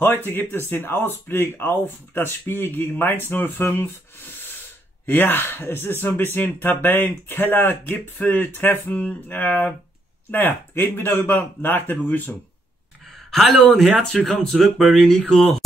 Heute gibt es den Ausblick auf das Spiel gegen Mainz 05. Ja, es ist so ein bisschen Tabellenkeller, Gipfel, Treffen. Äh, naja, reden wir darüber nach der Begrüßung. Hallo und herzlich willkommen zurück bei Nico.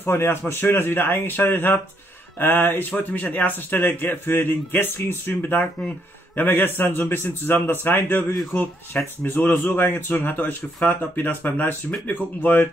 Freunde, erstmal schön, dass ihr wieder eingeschaltet habt. Äh, ich wollte mich an erster Stelle für den gestrigen Stream bedanken. Wir haben ja gestern so ein bisschen zusammen das Rhein-Derby geguckt. Ich hätte es mir so oder so reingezogen, hatte euch gefragt, ob ihr das beim Livestream mit mir gucken wollt.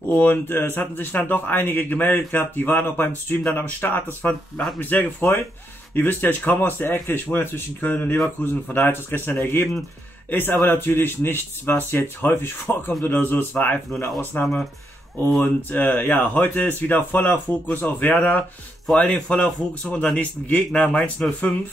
Und äh, es hatten sich dann doch einige gemeldet gehabt, die waren auch beim Stream dann am Start. Das fand, hat mich sehr gefreut. Ihr wisst ja, ich komme aus der Ecke, ich wohne zwischen Köln und Leverkusen, von daher hat es gestern ergeben. Ist aber natürlich nichts, was jetzt häufig vorkommt oder so. Es war einfach nur eine Ausnahme. Und äh, ja, heute ist wieder voller Fokus auf Werder. Vor allen Dingen voller Fokus auf unseren nächsten Gegner, Mainz 05.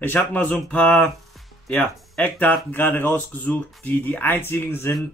Ich habe mal so ein paar ja, Eckdaten gerade rausgesucht, die die einzigen sind,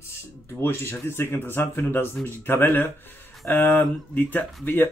wo ich die Statistik interessant finde. Und das ist nämlich die Tabelle. Ähm, die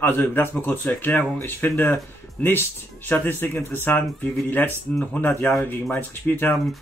also das mal kurz zur Erklärung. Ich finde nicht Statistik interessant, wie wir die letzten 100 Jahre gegen Mainz gespielt haben.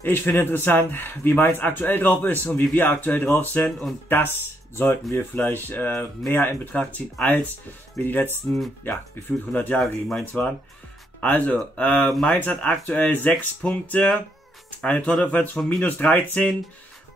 Ich finde interessant, wie Mainz aktuell drauf ist und wie wir aktuell drauf sind. Und das sollten wir vielleicht äh, mehr in Betracht ziehen, als wir die letzten, ja, gefühlt 100 Jahre gegen Mainz waren. Also, äh, Mainz hat aktuell 6 Punkte, eine Tordifferenz von minus 13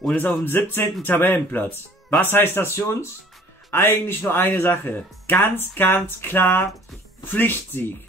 und ist auf dem 17. Tabellenplatz. Was heißt das für uns? Eigentlich nur eine Sache. Ganz, ganz klar Pflichtsieg.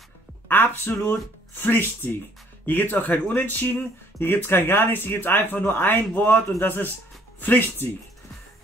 Absolut Pflichtsieg. Hier gibt's auch kein Unentschieden, hier gibt's kein gar nichts, hier gibt's einfach nur ein Wort und das ist Pflichtsieg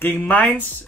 gegen Mainz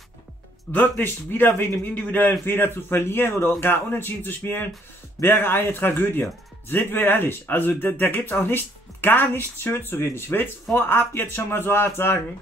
wirklich wieder wegen dem individuellen Fehler zu verlieren oder gar unentschieden zu spielen, wäre eine Tragödie. Sind wir ehrlich. Also da, da gibt es auch nicht gar nichts schön zu reden. Ich will es vorab jetzt schon mal so hart sagen.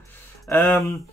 Ähm,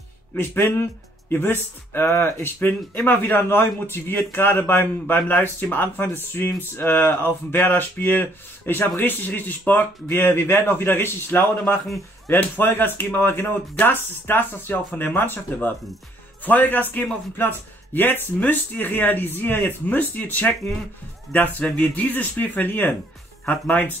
ich bin, ihr wisst, äh, ich bin immer wieder neu motiviert, gerade beim, beim Livestream Anfang des Streams äh, auf dem Werder-Spiel. Ich habe richtig, richtig Bock. Wir, wir werden auch wieder richtig Laune machen werden Vollgas geben, aber genau das ist das, was wir auch von der Mannschaft erwarten. Vollgas geben auf dem Platz. Jetzt müsst ihr realisieren, jetzt müsst ihr checken, dass wenn wir dieses Spiel verlieren, hat Mainz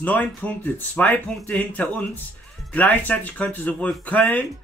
9 Punkte, 2 Punkte hinter uns. Gleichzeitig könnte sowohl Köln,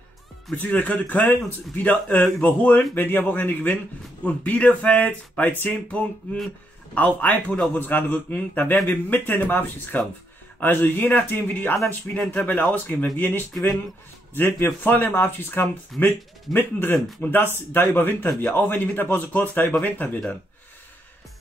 beziehungsweise könnte Köln uns wieder äh, überholen, wenn die am Wochenende gewinnen. Und Bielefeld bei 10 Punkten auf 1 Punkt auf uns ranrücken. Dann wären wir mitten im Abstiegskampf. Also je nachdem, wie die anderen Spiele in der Tabelle ausgehen, wenn wir nicht gewinnen, sind wir voll im Abschiedskampf mit, mittendrin. Und das, da überwintern wir. Auch wenn die Winterpause kurz, da überwintern wir dann.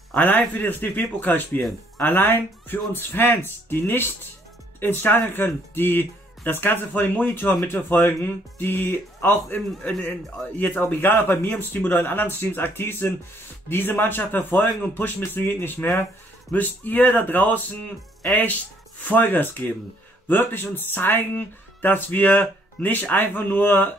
Allein für das DFB-Pokalspielen. Allein für uns Fans, die nicht ins Stadion können, die das Ganze vor dem Monitor mitverfolgen, die auch im, in, in, jetzt auch egal ob bei mir im Stream oder in anderen Streams aktiv sind, diese Mannschaft verfolgen und pushen bis zum geht nicht mehr, müsst ihr da draußen echt Vollgas geben. Wirklich uns zeigen, dass wir nicht einfach nur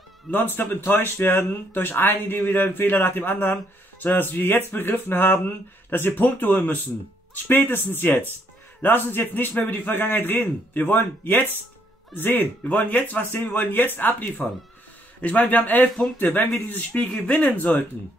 nonstop enttäuscht werden durch einen individuellen Fehler nach dem anderen, sondern dass wir jetzt begriffen haben, dass wir Punkte holen müssen. Spätestens jetzt. Lass uns jetzt nicht mehr über die Vergangenheit reden. Wir wollen jetzt sehen. Wir wollen jetzt was sehen. Wir wollen jetzt abliefern. Ich meine, wir haben elf Punkte. Wenn wir dieses Spiel gewinnen sollten,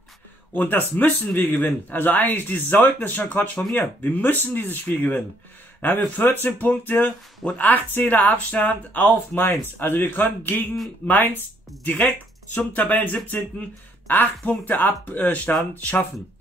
und das müssen wir gewinnen. Also eigentlich, die sollten ist schon Quatsch von mir. Wir müssen dieses Spiel gewinnen. Da haben wir 14 Punkte und 18er Abstand auf Mainz. Also wir können gegen Mainz direkt zum Tabellen 17. 8 Punkte Abstand schaffen.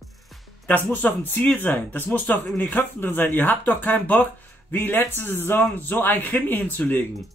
Das muss doch ein Ziel sein. Das muss doch in den Köpfen drin sein. Ihr habt doch keinen Bock, wie letzte Saison so ein Krimi hinzulegen.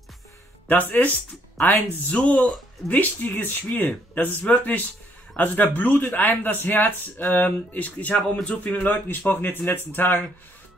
Das ist ein so wichtiges Spiel. Das ist wirklich, also da blutet einem das Herz. Ähm, ich ich habe auch mit so vielen Leuten gesprochen jetzt in den letzten Tagen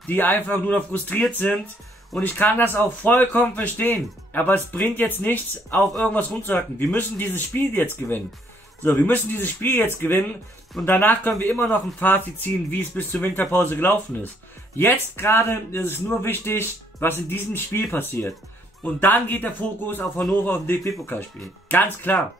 die einfach nur noch frustriert sind. Und ich kann das auch vollkommen verstehen. Aber es bringt jetzt nichts, auf irgendwas rumzuhacken. Wir müssen dieses Spiel jetzt gewinnen. So, wir müssen dieses Spiel jetzt gewinnen. Und danach können wir immer noch ein Fazit ziehen, wie es bis zur Winterpause gelaufen ist. Jetzt gerade ist es nur wichtig, was in diesem Spiel passiert. Und dann geht der Fokus auf Hannover und DFB-Pokalspiel. Ganz klar.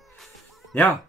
Ja.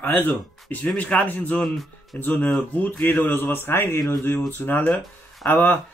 Also, ich will mich gar nicht in so, ein, in so eine Wutrede oder sowas reinreden oder so emotionale. Aber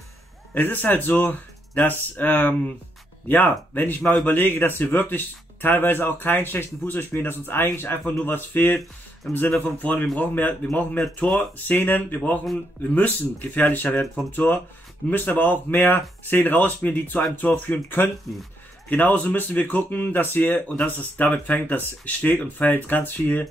es ist halt so, dass, ähm, ja, wenn ich mal überlege, dass wir wirklich teilweise auch keinen schlechten Fußball spielen, dass uns eigentlich einfach nur was fehlt, im Sinne von vorne. Wir brauchen mehr, wir brauchen mehr Torszenen. Wir brauchen, wir müssen gefährlicher werden vom Tor. Wir müssen aber auch mehr Szenen rausspielen, die zu einem Tor führen könnten. Genauso müssen wir gucken, dass wir, und das ist, damit fängt, das steht und fällt ganz viel,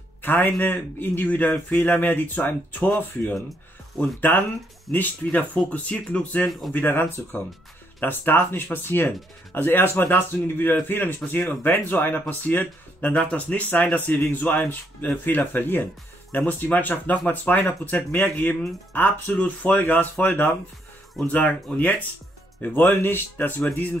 keine individuellen Fehler mehr, die zu einem Tor führen und dann nicht wieder fokussiert genug sind, um wieder ranzukommen. Das darf nicht passieren. Also erstmal darf so ein individueller Fehler nicht passieren und wenn so einer passiert, dann darf das nicht sein, dass sie wegen so einem äh, Fehler verlieren. Da muss die Mannschaft nochmal 200% mehr geben, absolut Vollgas, Volldampf und sagen, und jetzt wir wollen nicht, dass über diesen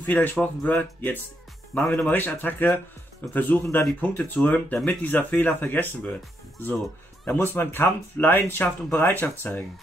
Fehler gesprochen wird. Jetzt machen wir nochmal richtig Attacke und versuchen da die Punkte zu holen, damit dieser Fehler vergessen wird. So. Da muss man Kampf, Leidenschaft und Bereitschaft zeigen.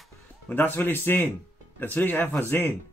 Und das will ich sehen. Das will ich einfach sehen.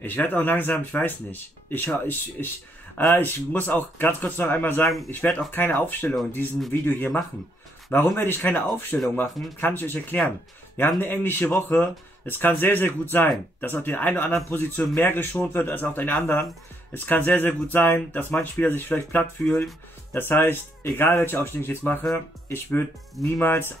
Ich werde auch langsam, ich weiß nicht. Ich, ich, ich, äh, ich muss auch ganz kurz noch einmal sagen, ich werde auch keine Aufstellung in diesem Video hier machen. Warum werde ich keine Aufstellung machen, kann ich euch erklären. Wir haben eine englische Woche. Es kann sehr, sehr gut sein, dass auf den einen oder anderen Positionen mehr geschont wird als auf den anderen. Es kann sehr, sehr gut sein, dass manche Spieler sich vielleicht platt fühlen. Das heißt, egal welche Aufstellung ich jetzt mache, ich würde niemals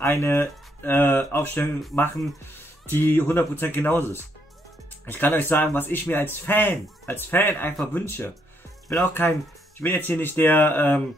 eine äh, Aufstellung machen, die 100% genauso ist. Ich kann euch sagen, was ich mir als Fan, als Fan einfach wünsche. Ich bin auch kein, ich bin jetzt hier nicht der ähm,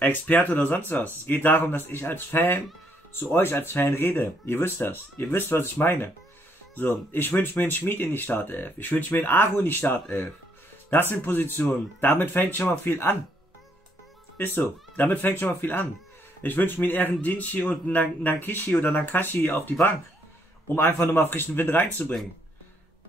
Experte oder sonst was. Es geht darum, dass ich als Fan zu euch als Fan rede. Ihr wisst das. Ihr wisst, was ich meine. So, ich wünsche mir einen Schmied in die Startelf. Ich wünsche mir einen Argo in die Startelf. Das sind Positionen. Damit fängt schon mal viel an. Ist so. Damit fängt schon mal viel an. Ich wünsche mir einen Dinchi und einen Nankishi oder Nankashi auf die Bank. Um einfach nochmal frischen Wind reinzubringen.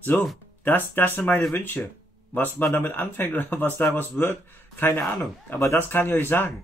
So, das, das sind meine Wünsche. Was man damit anfängt oder was daraus wird, keine Ahnung. Aber das kann ich euch sagen.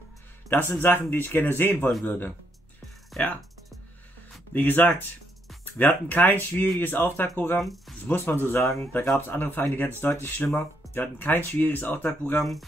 Das sind Sachen, die ich gerne sehen wollen würde. Ja. Wie gesagt, wir hatten kein schwieriges Auftaktprogramm. Das muss man so sagen. Da gab es andere Vereine, die hatten es deutlich schlimmer. Wir hatten kein schwieriges Auftaktprogramm.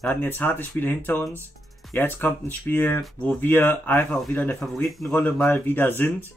Wir hatten jetzt harte Spiele hinter uns. Jetzt kommt ein Spiel, wo wir einfach auch wieder in der Favoritenrolle mal wieder sind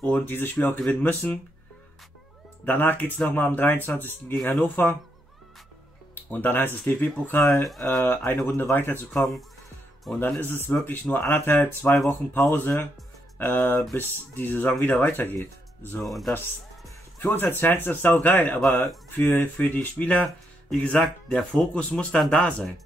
und dieses Spiel auch gewinnen müssen. Danach geht es nochmal am 23. gegen Hannover. Und dann heißt es DFB-Pokal, äh, eine Runde weiterzukommen. Und dann ist es wirklich nur anderthalb, zwei Wochen Pause, äh, bis die Saison wieder weitergeht. So, und das, für uns als Fans ist das sau geil, aber für, für die Spieler, wie gesagt, der Fokus muss dann da sein.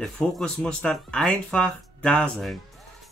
Der Fokus muss dann einfach da sein.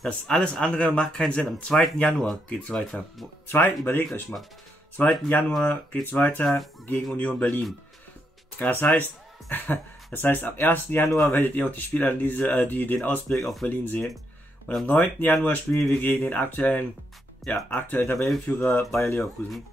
Das alles andere macht keinen Sinn. Am 2. Januar geht's weiter. Zwei, überlegt euch mal. 2. Januar geht's weiter gegen Union Berlin. Das heißt, das heißt, am 1. Januar werdet ihr auch die Spieler, diese, äh, die den Ausblick auf Berlin sehen. Und am 9. Januar spielen wir gegen den aktuellen, ja, aktuellen Tabellenführer Bayer Leverkusen.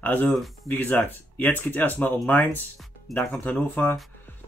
Also, wie gesagt, jetzt geht's erstmal um Mainz, dann kommt Hannover.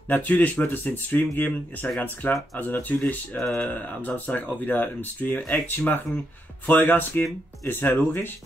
Natürlich wird es den Stream geben, ist ja ganz klar. Also natürlich äh, am Samstag auch wieder im Stream Action machen, Vollgas geben, ist ja logisch.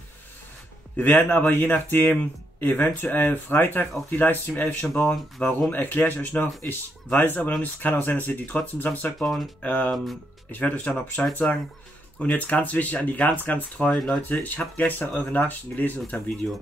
Wir werden aber je nachdem eventuell Freitag auch die Livestream 11 schon bauen. Warum, erkläre ich euch noch. Ich weiß es aber noch nicht. Es kann auch sein, dass wir die trotzdem Samstag bauen. Ähm, ich werde euch da noch Bescheid sagen. Und jetzt ganz wichtig an die ganz, ganz treuen Leute. Ich habe gestern eure Nachrichten gelesen unter dem Video.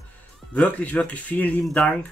Wirklich, wirklich vielen lieben Dank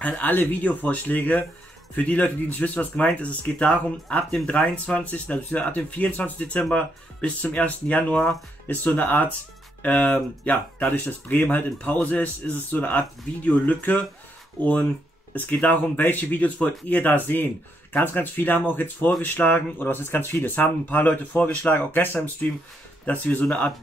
an alle Videovorschläge. Für die Leute, die nicht wissen, was gemeint ist, es geht darum, ab dem 23., also ab dem 24. Dezember bis zum 1. Januar ist so eine Art ähm, ja, dadurch, dass Bremen halt in Pause ist, ist es so eine Art Videolücke und es geht darum, welche Videos wollt ihr da sehen. Ganz, ganz viele haben auch jetzt vorgeschlagen, oder was ist ganz viele, es haben ein paar Leute vorgeschlagen, auch gestern im Stream, dass wir so eine Art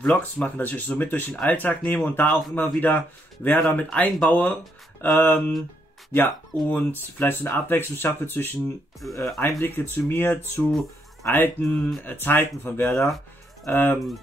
Vlogs machen, dass ich euch so mit durch den Alltag nehme und da auch immer wieder Werder mit einbaue. Ähm, ja, und vielleicht so eine Abwechslung schaffe zwischen äh, Einblicke zu mir, zu alten äh, Zeiten von Werder. Ähm,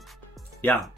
ja,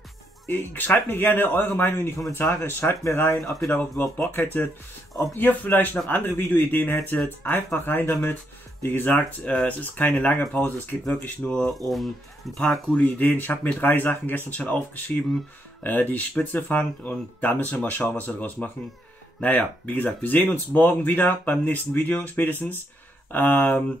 schreibt mir gerne eure Meinung in die Kommentare. Schreibt mir rein, ob ihr darauf überhaupt Bock hättet. Ob ihr vielleicht noch andere Videoideen hättet. Einfach rein damit. Wie gesagt, äh, es ist keine lange Pause. Es geht wirklich nur um ein paar coole Ideen. Ich habe mir drei Sachen gestern schon aufgeschrieben, äh, die ich spitze fand. Und da müssen wir mal schauen, was wir daraus machen. Naja, wie gesagt, wir sehen uns morgen wieder beim nächsten Video spätestens. Ähm,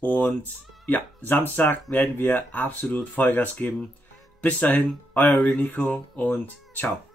und ja, Samstag werden wir absolut Vollgas geben. Bis dahin, euer Nico und ciao.